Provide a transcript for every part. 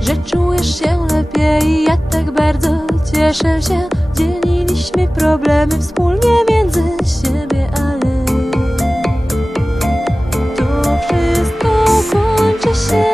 Że czujesz się lepiej, ja tak bardzo cieszę się. Dzieliliśmy problemy wspólnie między siebie, ale to wszystko kończy się.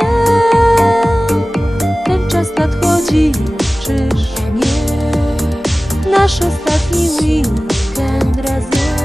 Ten czas nadchodzi, czyż nie? Nasz ostatni weekend razem.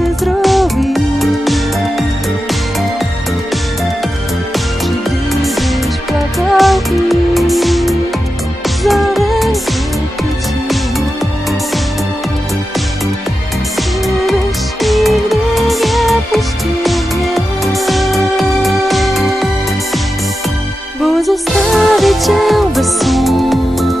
Bo zostawię cię bez słów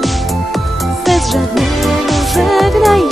Bez żadnego żegnaj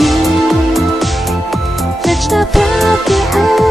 Lecz naprawdę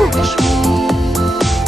uwierz mi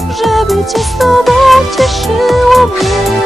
Żeby cię z tobą cieszyło mnie.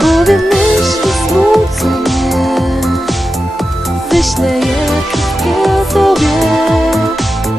Bowiem myśli smucą mnie Wyślę je wszystkie tobie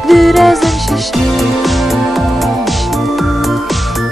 Gdy razem się śmialiśmy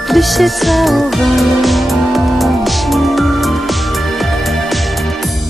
Gdy się całowaliśmy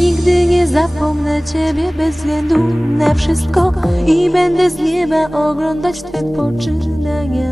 Nigdy nie zapomnę Ciebie bez względu na wszystko I będę z nieba oglądać Twe poczynania